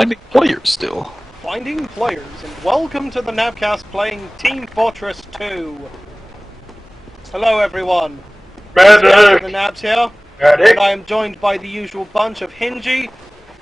finding players still. Finding players, and welcome to the Nabcast playing Team Fortress 2. Hello everyone. The Nabs here, Medic! and I am joined by the usual bunch of Hingy,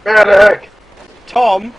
Medic! Tom,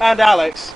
and Alex.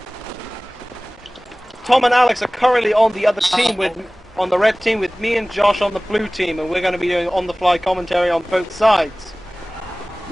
Tom and Alex are currently on the other team with on the red team with me and Josh on the blue team, and we're going to be doing on-the-fly commentary on both sides.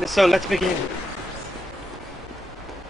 So let's begin.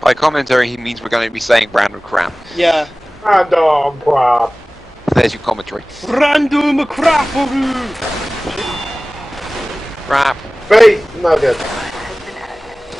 By commentary, he means we're going to be saying random crap. Yeah. Random crap! There's your commentary. Random crapperoo! Crap. Bait nugget!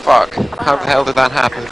Fuck. How the hell did that happen?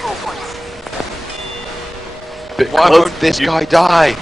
Because Why won't this you, guy die?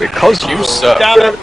Because you oh, suck. Damn it!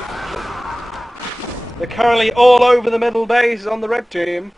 They're currently all over the middle base on the red team.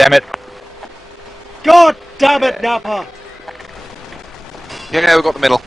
Damn it. God damn it, Napa! Yeah, yeah, we got the middle.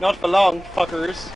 Not for long, fuckers.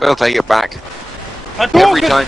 We'll take it back. Every time.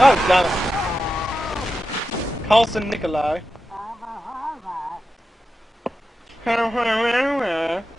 Oh, damn it. Carlson Nikolai.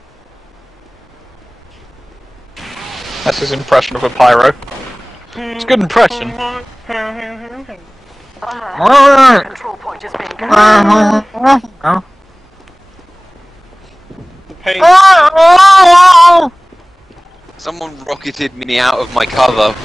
That's his impression of a pyro. It's a good impression. Control point is being The pain. Someone rocketed me out of my cover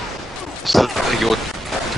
so that your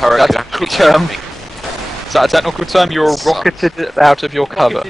turret That's could actually term. me. Is that a technical term? You were Sucks. rocketed out of your cover.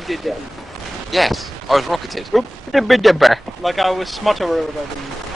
Yes, I was rocketed. Like I was smarter over than you.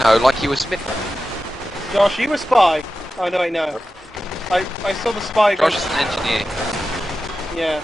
No, like he was smitten. Josh, you were spy. Oh no, wait, no. I I saw the spy. Josh is an engineer. Yeah.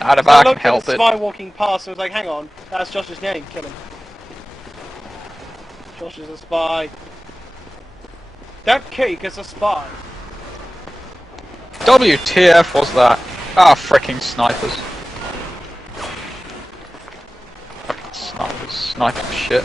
Out of So I I can looked at help the it. spy walking past and was like, hang on, that's Josh's name, kill him. Josh is a spy. That cake is a spy. WTF was that? Ah, freaking snipers. Snipers, sniper shit.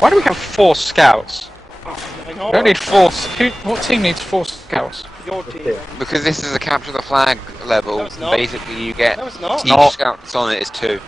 Why do we have four scouts? We on. don't need four. Who, what team needs four scouts? Your team. Because this is a capture the flag level. No, it's not. Basically, you get No, it's not. each not. scout that's on it is two.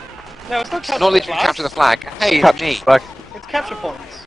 No, it's not capture Not literally flag. capture the flag. Hey, it's Capture me. flag. It's capture points.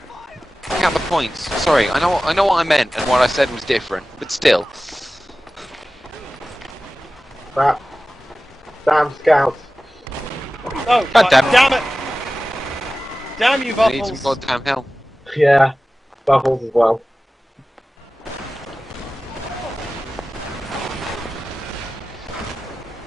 Count the points. Sorry, I know. What, I know what I meant, and what I said was different. But still, Crap. Damn scouts. Oh, God damn it. damn it! Damn you, I need some goddamn help. Yeah. Bubbles as well.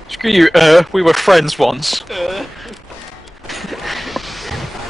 Screw you, uh, we were friends once. Uh.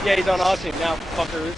yeah, he's on our team now, fuckers.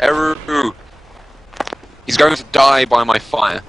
Eru. He's going to die by my fire.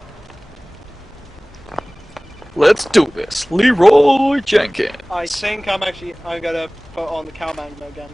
Let's do this. Leroy Jenkins. I think I'm actually I'm gonna put on the cow mangler again.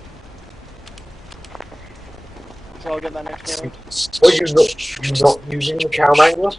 So I'll get that next round. What, you not, you not using the cow mangler?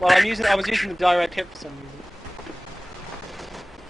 Well, I'm using I was using the direct hit for some reason.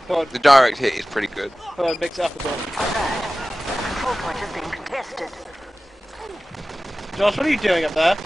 Thought The direct hit is pretty good. thought I'd mix it up a bit. Control point is being contested. Josh, what are you doing up there?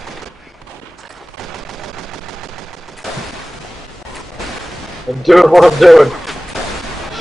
I'm doing what I'm doing.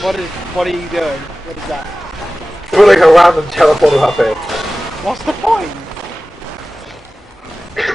What is what are you doing? What is that? Pulling a random teleporter up here. What's the point?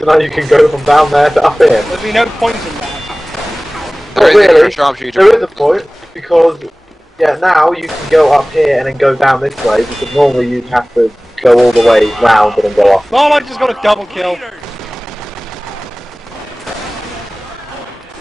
So now you can go from down there to up here. There'd be no point in that. There is Not a really. sharpshooter. There is a point, because, yeah, now you can go up here and then go down this way, because normally you'd have to go all the way round and then go up. Oh, I just got a double kill.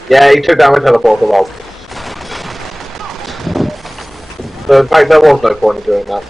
Yeah, he took down the teleporter log. So in fact, there was no point in doing that.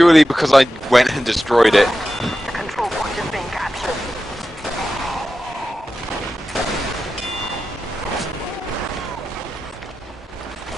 Purely because I went and destroyed it. The control point is being captured.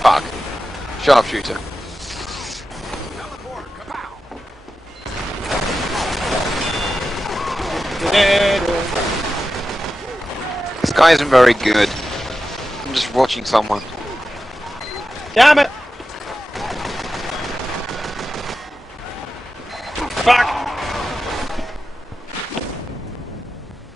Fuck. Sharpshooter. This guy isn't very good. I'm just watching someone. Damn it! Fuck!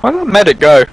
Where did the medic go?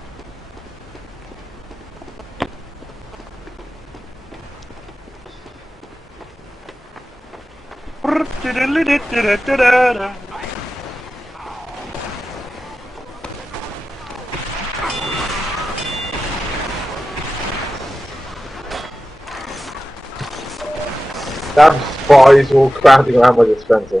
Damn spies all crowding around my dispenser.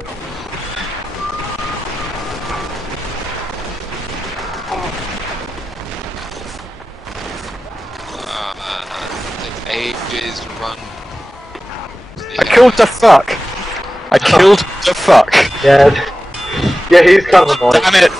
Uh, takes ages run. I killed the fuck. I killed the fuck. Yeah. Yeah, he's kind of annoying. Damn it.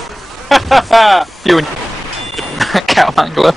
You and cow mangler.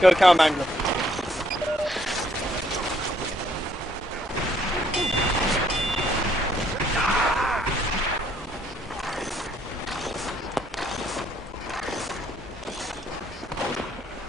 Go cow mangler.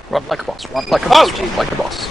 Run like a boss. Run like a Oh, boss. jeez. run like a boss.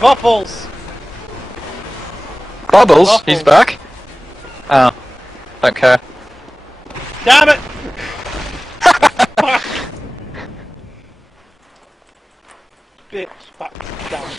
Bubbles! Bubbles. Waffles. He's back. Oh. Don't care. Damn it! Bitch, fuck, damn it.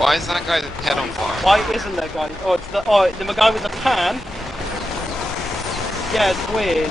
Why is that guy's head on fire? Why isn't that guy? Oh, it's the oh the guy with the pan. Yeah, it's weird.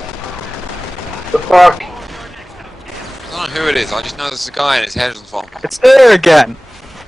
The fuck? I don't know who it is, I just know there's a guy and his head is on fire. It's her again.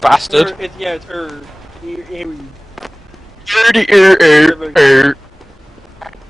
Bastard. Er, it, yeah, it's er. Dirty er, er, er.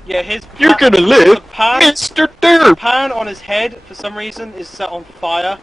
Yeah, his. You're gonna live, pan, Mr. the pan on his head for some reason is set on fire,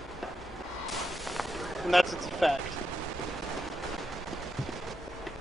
and that's its effect.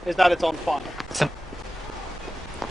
Is that it's on fire?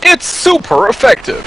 It's super effective.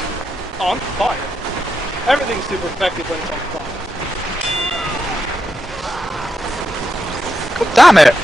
On fire. Everything's super effective when it's on fire. God damn it.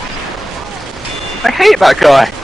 I hate that guy.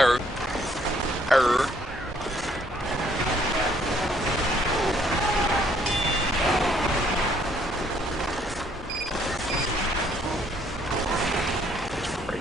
Error. Error.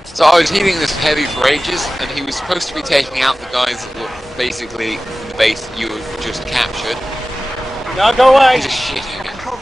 So I was healing this heavy for ages, and he was supposed to be taking out the guys that were basically in the base that you had just captured. Now go away! He's a shit again. Control.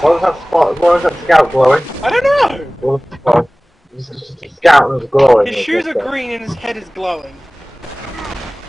Why was that spot? Why was that scout glowing? I don't know! What was the spot? It was just a scout and glowing. His shoes are green and his head is glowing.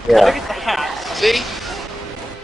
Yeah. Look at the hat. See?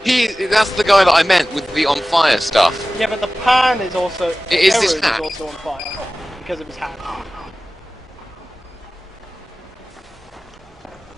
He, that's the guy that I meant with the on fire stuff. Yeah, but the pan is also. It is this hat. is also on fire because of his hat.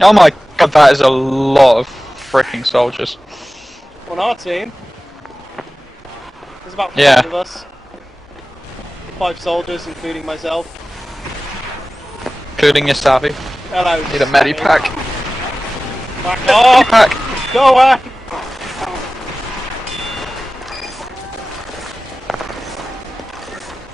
Oh my god, that is a lot of freaking soldiers. On our team, there's about five Yeah. of us. Five soldiers, including myself. Including your savvy. Hello. Need a medipack. Back off! Medipack! Go away!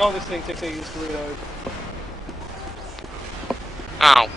Oh, this thing takes ages to reload. Ow.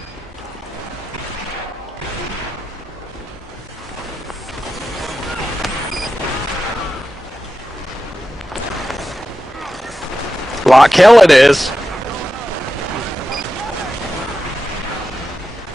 Like hell it is.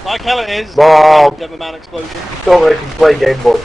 Like hell it is. Bob. Demoman explosion. Don't make him play Game Boy.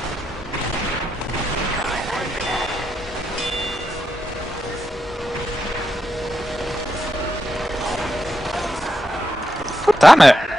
God damn it.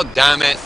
God damn it.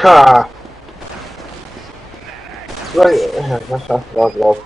Ha! Right, that's that's that's low.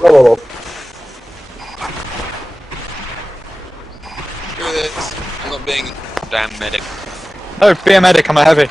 Low, low, low. this. I'm not being a damn medic. No, be a medic, I'm a heavy.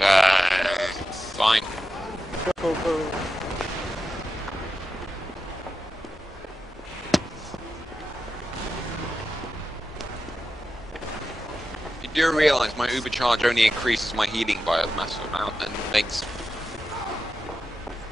Uh, fine. Cool, cool. You do realise my Uber charge only increases my healing by a massive amount and makes.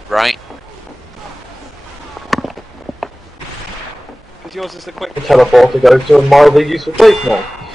Right? Because yours is the quick. The teleporter goes to a mildly useful place now.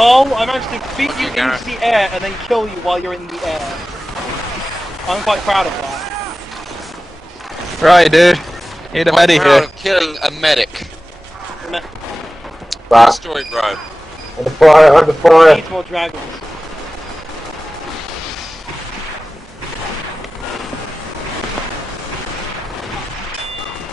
Oh, I managed to beat you into the air and then kill you while you're in the air. I'm quite proud of that. Right, dude. Need a I'm medi proud here. of killing a medic. Me- That Story, bro. under fire, under fire. Needs more dragons.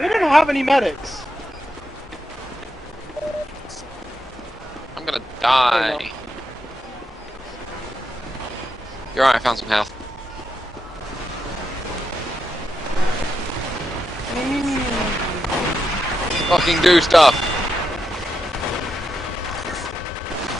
We don't have any medics. I'm gonna die. You're right, I found some health. Hmm. Fucking do stuff.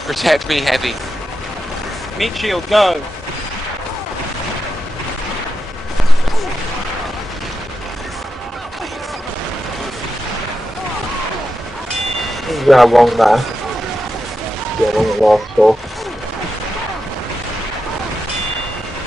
Protect me, heavy. Meat shield, go. Yeah, wrong man. Yeah, wrong at last store.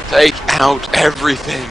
Take out everything.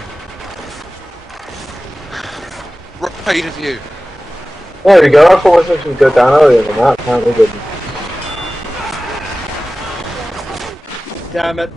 Right of you. There we go, I thought my section would go down earlier than that, apparently didn't. Damn it.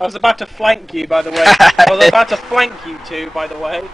I was about to flank you, by the way. I was about to flank you two, by the way.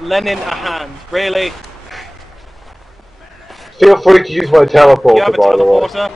Lenin a hand. Really? Feel free to use my teleporter, You have a by the way.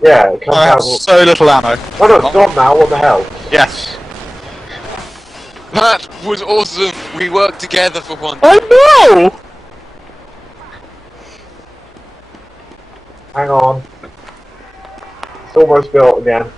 Yeah, it comes I have out. so little ammo. Oh no, it's gone now, what the hell? Yes. That was awesome. We worked together for once. I know! Hang on. It's almost built again.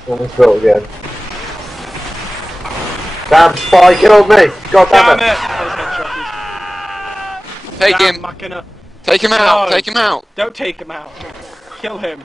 It's almost built again. Damn spy killed me! God damn, Damn it! it! I was headshotted. Take Damn him. Machina. Take him out. No. Take him out. Don't take him out. Kill him.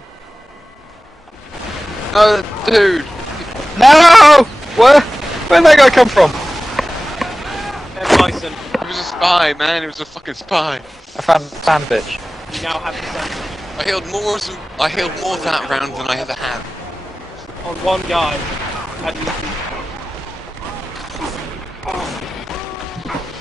No, dude. No! Where? Where'd that guy come from? M. Bison, He was a spy, man. He was a fucking spy. I found sandwich. you now have the sandwich. I healed more. Of, I healed more that round than I ever have. On one guy. How do you do?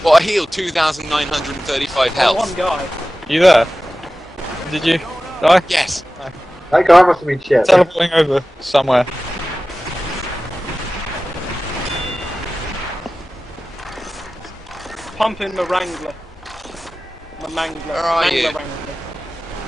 Well, I healed 2,935 On health. one guy. You there? Did you die? Yes. That guy must have been shit. Teleporting over somewhere. Pumping my Wrangler. My Mangler. Where are Mangler you? Wrangler.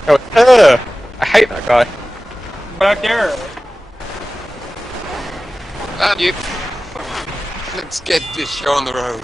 Oh, uh, I hate that guy. Back there. Found you. Let's get this show on the road.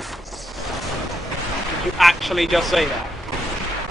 Did you actually just say that?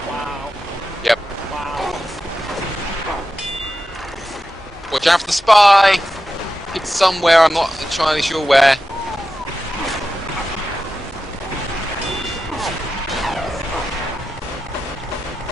Wow. Yep. Wow. Watch out for the spy. It's somewhere. I'm not entirely sure where.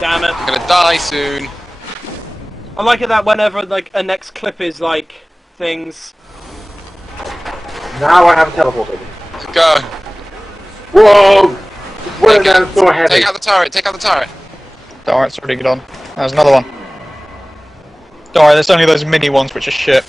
Damn it. I'm gonna die soon. I like it that whenever like a next clip is like things. Now I have a teleporter. Go. Whoa! It's way Take out, so heavy. take out the turret. Take out the turret. Don't worry, it's already good on. There's another one. Don't worry, there's only those mini ones which are shit.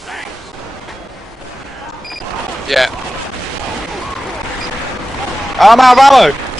Yeah. I'm out of ammo!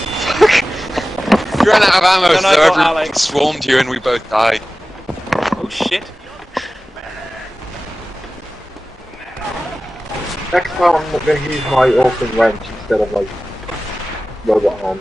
You ran out of ammo, so I got everyone Alex. swarmed you, and we both died. Oh shit. Next time I'm going to use my orphan wrench instead of like robot arm.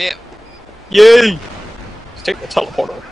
it. Yay! Let's take the teleporter.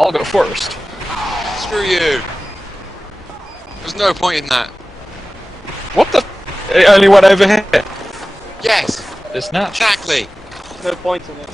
I'll go first. Screw you. There's no point in that. What the? It only went over here. Yes, It's not. exactly. No point in it.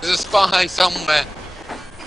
There's a spy somewhere.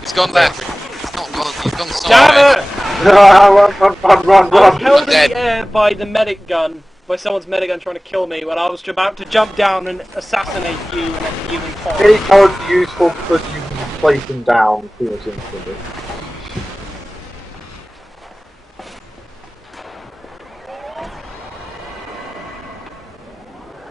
He's gone there. He's not gone. He's gone somewhere. Damn it! Run, run, run, run, I was run. held in the air by the medic gun, by someone's medic gun trying to kill me when I was about to jump down and assassinate you and a human pod. Mini cards are useful because you can place them down pretty much instantly.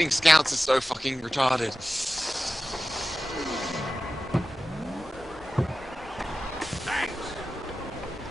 Seconds. Scouts is so fucking retarded.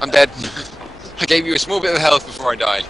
I'm dead. I gave you a small bit of health before I died.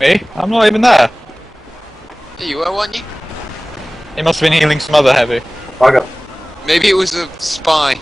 Me? I'm not even there. Yeah, you were, weren't you? He must have been healing some other heavy. Bugger. Maybe it was a spy.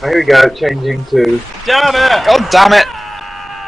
Here we go, changing to Damn it! God damn it!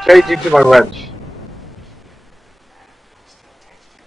changing to my wrench. In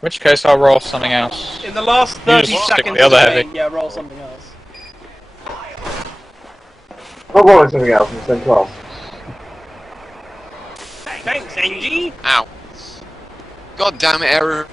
which case, I'll roll something else. In the last You 30 just stick seconds the other heavy. yeah, roll something else. I'm rolling something else in the same class. Thanks, Angie! Ow. God damn it, Eru.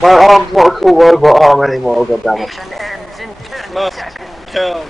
My arm's not a cool robot arm anymore, god damn it. Mission ends in 10 Must seconds. kill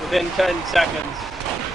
within 10 seconds.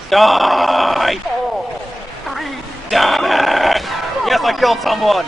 Die! Four, three, Damn it! Yes, I killed someone!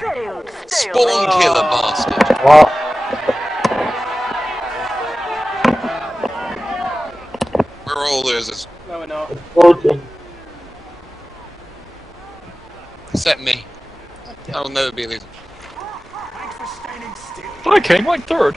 Failed. Stay spawn killer bastard. What? We're all losers. No, we're not. Explosion. Except me. I will never be a loser. I came like third.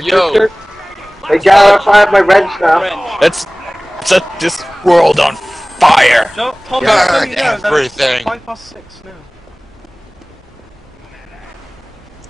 Yo. Hey Gareth, I have my wrench now. Wrench. Let's set this world on fire. No, Tom, Yeah, just so you know, that it's everything. 5 past 6 now.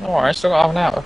Don't worry, I still got half an hour.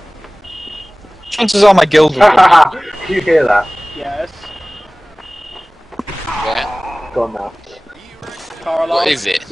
Chances are my guild will be. you hear that? Yes. Yeah. Gone now. Carlo. What is it?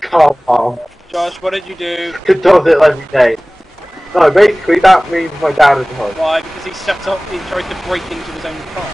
Come on. Josh, what did you do? It does it every day. No, basically that means my dad is home. Why? Because he set up, he tried to break into his own car.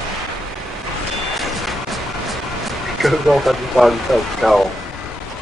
Goes off every time he says go.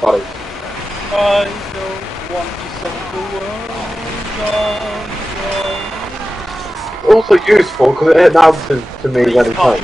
Funny. I don't want to set the world on fire. Also useful because it announces to me when it's home.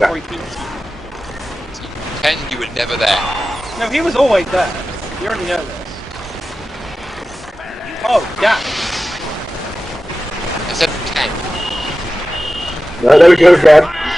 Or he beats you. Pretend you were never there. No, he was always there. You already know this. Oh, yeah. I said pretend. No, there we go again.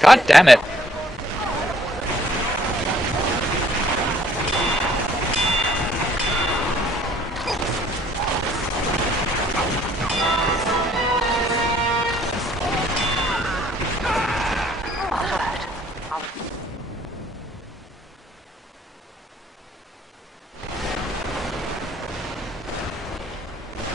God damn it.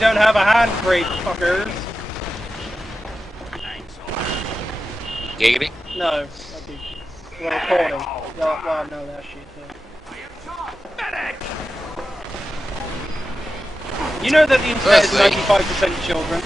Don't have a hand free, fuckers. Giggity. No. Okay. We're recording. Yeah, well, no, that shit. yeah. You know that the internet is 95% children.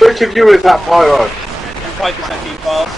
Which of you is that pyro? And 5% heat bars.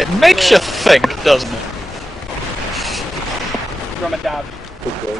It makes you think, doesn't it? Drum and dab. Okay.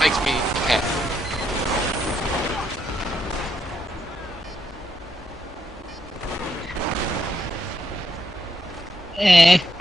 Makes me care. Eh.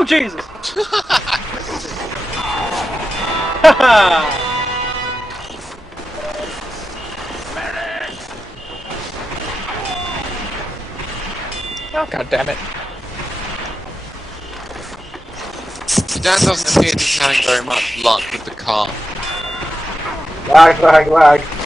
Oh Jesus! Oh, God damn it. Dan doesn't appear to be having very much luck with the car. Lag, lag, lag.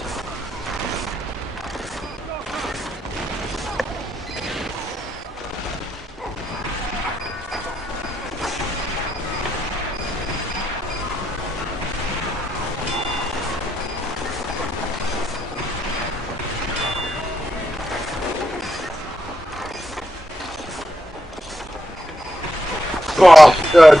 Bastard!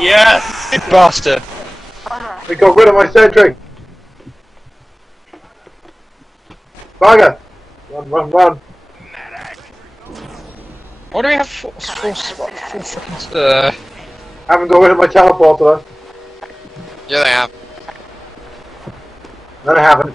Yes! Bastard. Alert. They got rid of my sentry! Bugger! Run, run, run! Why do we have full, full, full freaking... Uh, Haven't got rid of my teleporter though. Yeah, they have. No, I haven't.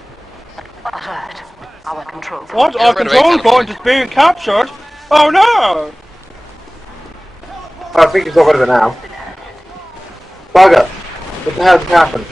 Alert. Our control point. What? Get Our control point is being captured? Oh no! I think he's got it now. Bugger! What the hell just happened?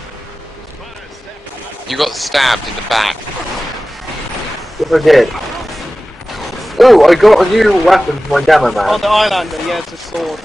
You got stabbed in the back. Yes, I did. Oh, I got a new weapon for my demo man. On the Eyelander, yeah, it's a sword.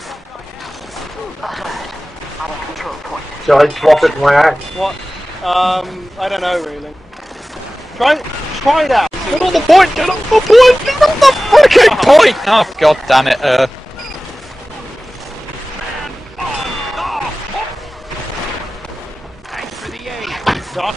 Alert. Our control point. Shall I swap it for my axe? What? Um, I don't know really. Try, try that. get on the point! Get on the point! Get on the freaking point! Oh, God damn it. Uh, Doc.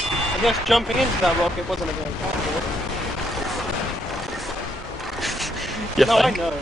I guess jumping into that rocket wasn't a very bad you No, I know.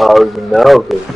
Oh no, dude.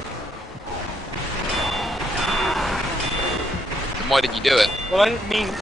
Then why did you do it? Well, I didn't mean to.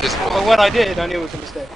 Just But when I did, I knew it was a mistake.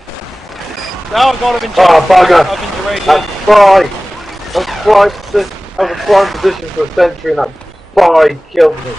Now I've got him in Oh, bugger. I've been derated. That spy! That spy posi- I was prime position for a sentry and that spy killed me.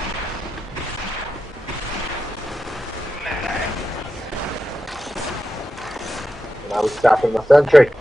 And I was stabbing my sentry.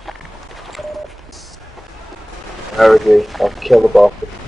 There we go. I'll kill the bastard.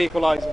Equalizer.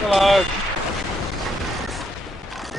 Hello.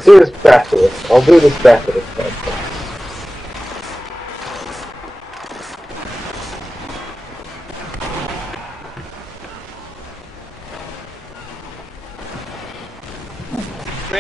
Do this better. I'll do this better this time.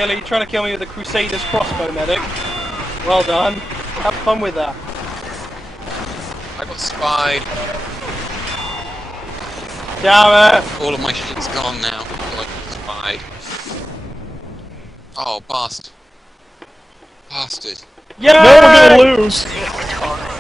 Really? You trying to kill me with a Crusader's crossbow, medic? Well done. Have fun with that. I got spied. Damn it! All of my shit's gone now. I got spied. Oh, bastard. Bastard. Yeah! No, we're gonna lose!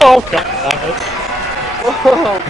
Oh, God damn it.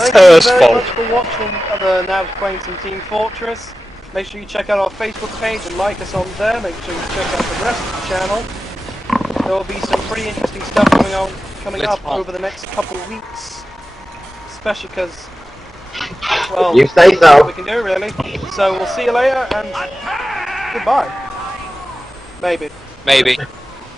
Thank her you very fault. much for watching uh, the Nabs playing some Team Fortress. Make sure you check out our Facebook page and like us on there. Make sure you check out the rest of the channel. There will be some pretty interesting stuff coming on, coming Let's up on. over the next couple of weeks. Especially because, well, You say that's what so. we can do really. So we'll see you later and goodbye. Maybe. Maybe.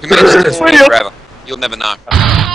Who managed to forever? You'll never know.